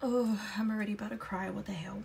Oh, I'm already about to cry. What the hell?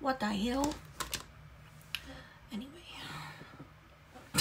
What the hell? Anyway.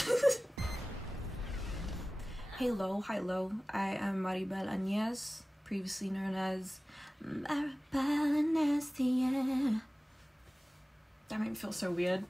Hello, hi hello. I am Maribelle Añes, previously known as Maribelle Añes. That made me feel so weird.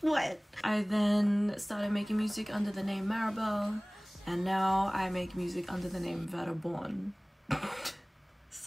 What? I then started making music under the name Maribel, and now I make music under the name Vetta Borne.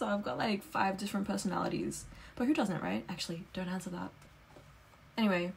so I've got like five different personalities. But who doesn't, right? Actually, don't answer that. Anyway,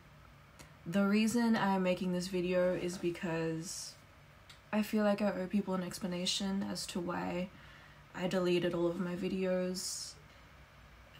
the reason I'm making this video is because I feel like I owe people an explanation as to why I deleted all of my videos.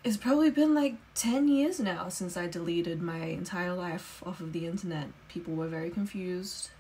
It's probably been like 10 years now since I deleted my entire life off of the internet. People were very confused.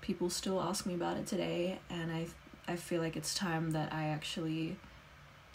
People still ask me about it today, and I I feel like it's time that I actually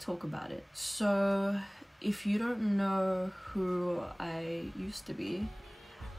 talk about it. So, if you don't know who I used to be,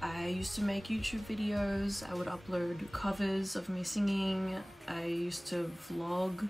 I used to make YouTube videos. I would upload covers of me singing. I used to vlog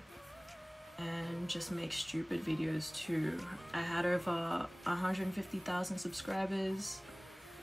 and just make stupid videos too. I had over 150,000 subscribers.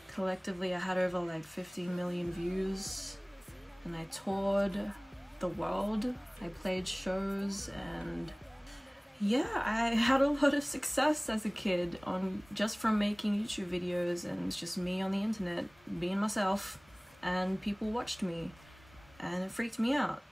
Collectively, I had over like 15 million views. And I toured the world. I played shows and yeah, I had a lot of success as a kid on just from making YouTube videos and it's just me on the internet being myself and people watched me and it freaked me out.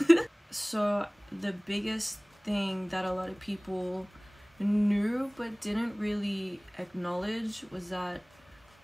so the biggest thing that a lot of people knew but didn't really acknowledge was that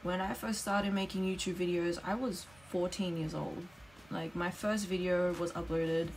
when I first started making YouTube videos, I was 14 years old. Like my first video was uploaded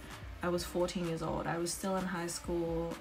I was 14 years old. I was still in high school.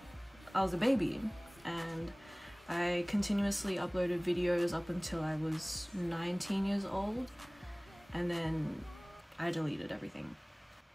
I was a baby and I continuously uploaded videos up until I was 19 years old and then I deleted everything.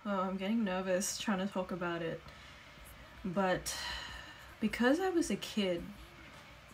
Oh, I'm getting nervous trying to talk about it. But because I was a kid,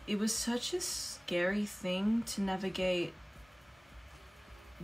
it was such a scary thing to navigate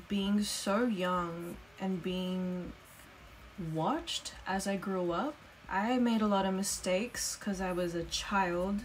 being so young and being watched as I grew up I made a lot of mistakes because I was a child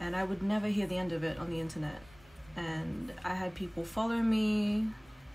and I would never hear the end of it on the internet. And I had people follow me,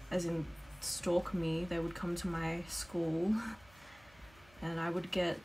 as in stalk me. They would come to my school and I would get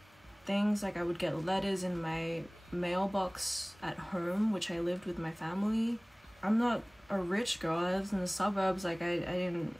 things like I would get letters in my mailbox at home, which I lived with my family. I'm not a rich girl, I lived in the suburbs, like I, I didn't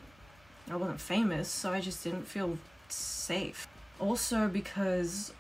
I wasn't famous, so I just didn't feel safe. Also because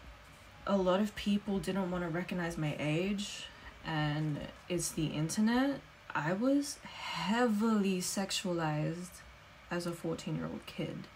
a lot of people didn't want to recognize my age and it's the internet. I was heavily sexualized as a 14 year old kid.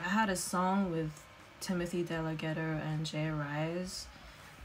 I had a song with Timothy DeLaGhetto and JReyez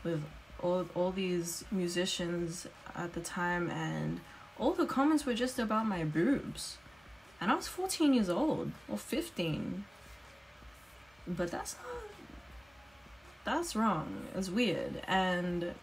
with all, all these musicians at the time and all the comments were just about my boobs. And I was 14 years old or 15. But that's not that's wrong. It's weird. And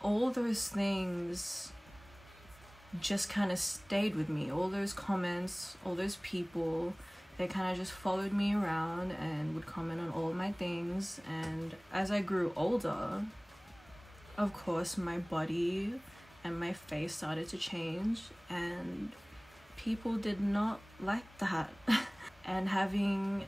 all those things just kind of stayed with me. All those comments, all those people, they kind of just followed me around and would comment on all my things. And as I grew older, of course, my body and my face started to change, and people did not like that. and having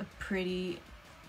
a pretty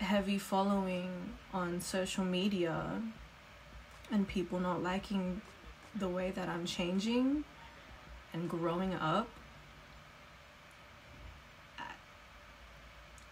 heavy following on social media and people not liking the way that I'm changing and growing up,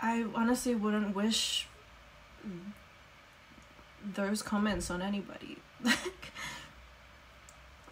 I honestly wouldn't wish those comments on anybody. Like,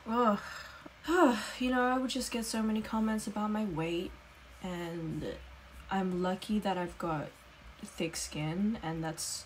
oh, you know, I would just get so many comments about my weight, and I'm lucky that I've got thick skin and that's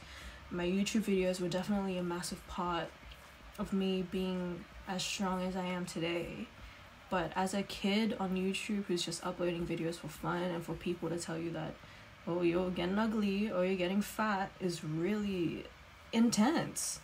my YouTube videos were definitely a massive part of me being as strong as I am today. But as a kid on YouTube who's just uploading videos for fun and for people to tell you that, oh, you're getting ugly or you're getting fat is really intense.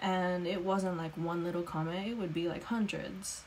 And it wasn't like one little comment, it would be like hundreds.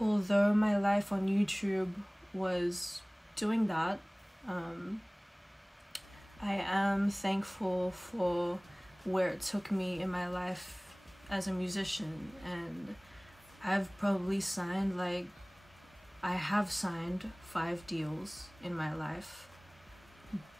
Although my life on YouTube was doing that, um, I am thankful for where it took me in my life as a musician and I've probably signed like I have signed five deals in my life,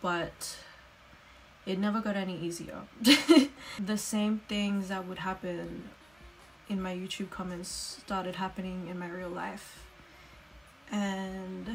but it never got any easier. the same things that would happen in my YouTube comments started happening in my real life. And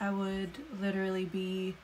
I would literally be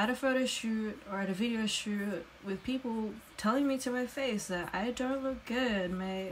at a photo shoot or at a video shoot with people telling me to my face that I don't look good, my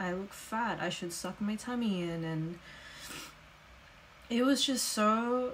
I look fat, I should suck my tummy in and it was just so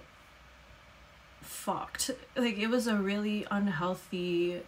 fucked. Like it was a really unhealthy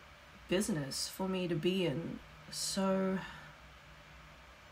business for me to be in. So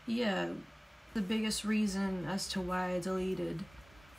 yeah, the biggest reason as to why I deleted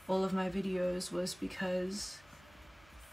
all of my videos was because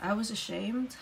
I was ashamed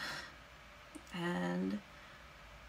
and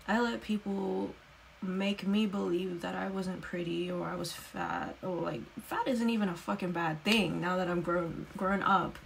I let people make me believe that I wasn't pretty or I was fat or like fat isn't even a fucking bad thing now that I'm grown grown up.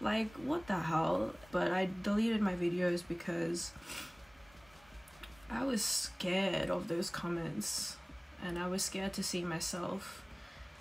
Like what the hell? But I deleted my videos because I was scared of those comments and I was scared to see myself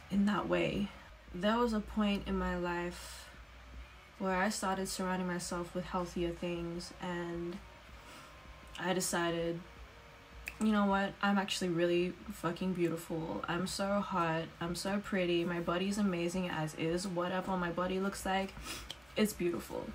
in that way. There was a point in my life where I started surrounding myself with healthier things and I decided you know what? I'm actually really fucking beautiful. I'm so hot. I'm so pretty. My body's amazing as is. Whatever my body looks like, it's beautiful.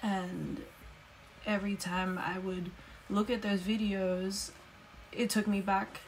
And every time I would look at those videos, it took me back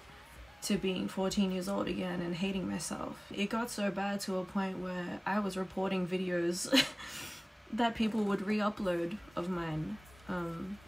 to being 14 years old again and hating myself. It got so bad to a point where I was reporting videos that people would re upload of mine. Um,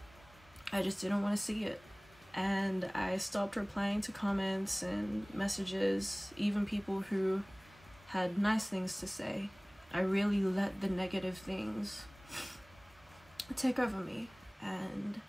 I just didn't want to see it and I stopped replying to comments and messages, even people who had nice things to say. I really let the negative things take over me, and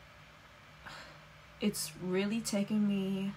it's really taken me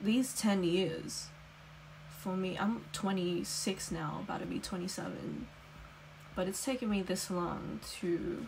these 10 years for me. I'm 26 now, about to be 27, but it's taken me this long to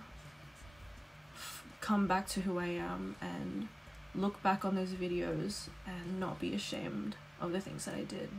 come back to who I am and look back on those videos and not be ashamed of the things that I did.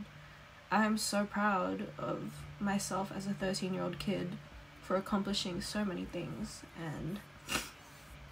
I am so proud of myself as a 13 year old kid for accomplishing so many things, and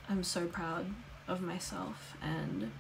I'm so proud of myself, and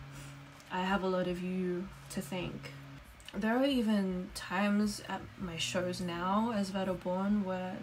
I have a lot of you to thank. There are even times at my shows now as Vetta Borne where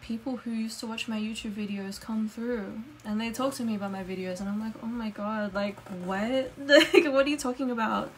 people who used to watch my YouTube videos come through and they talk to me about my videos and I'm like, oh my god, like what? like what are you talking about?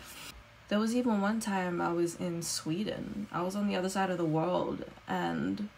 There was even one time I was in Sweden. I was on the other side of the world and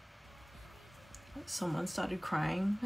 someone started crying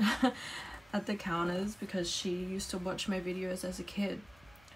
at the counters because she used to watch my videos as a kid.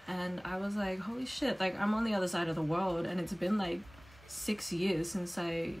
And I was like, holy shit, like I'm on the other side of the world and it's been like six years since I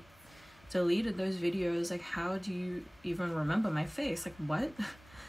deleted those videos. Like how do you even remember my face? Like what?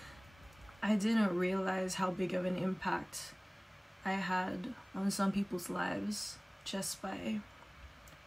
I didn't realize how big of an impact i had on some people's lives just by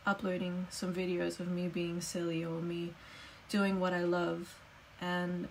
uploading some videos of me being silly or me doing what i love. And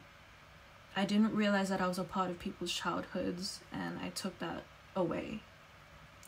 i didn't realize that i was a part of people's childhoods and i took that away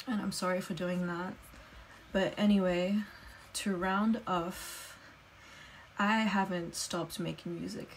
and i'm sorry for doing that but anyway to round off I haven't stopped making music.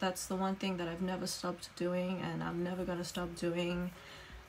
That's the one thing that I've never stopped doing and I'm never gonna stop doing.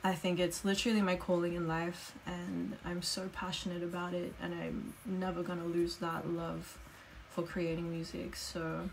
I think it's literally my calling in life and I'm so passionate about it and I'm never gonna lose that love for creating music. So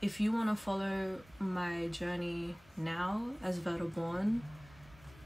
if you wanna follow my journey now as Vetta Borne,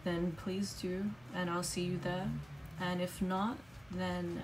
then please do and I'll see you there. And if not, then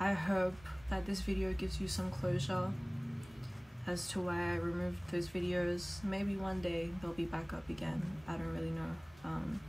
I hope that this video gives you some closure as to why I removed those videos. Maybe one day they'll be back up again. I don't really know. Um,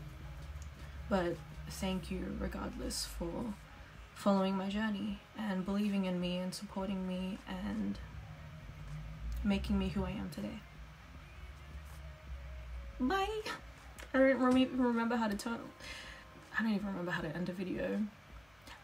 but thank you regardless for following my journey and believing in me and supporting me and making me who I am today. Bye! I don't even remember how to turn. I don't even remember how to end a video.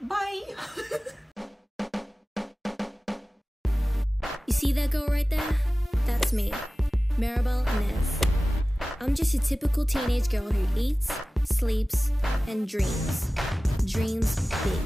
Bye! You see that girl right there? That's me, Maribelle Añes. I'm just a typical teenage girl who eats, sleeps, and dreams. Dreams big.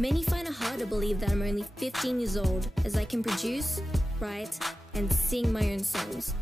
Many find it hard to believe that I'm only 15 years old as I can produce, write, and sing my own songs.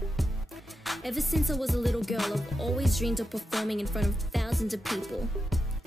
Ever since I was a little girl, I've always dreamed of performing in front of thousands of people.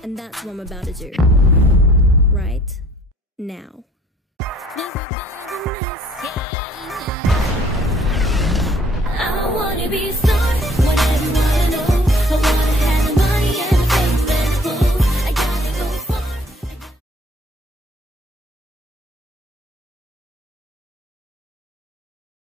And that's what I'm about to do. Right now. I wanna be so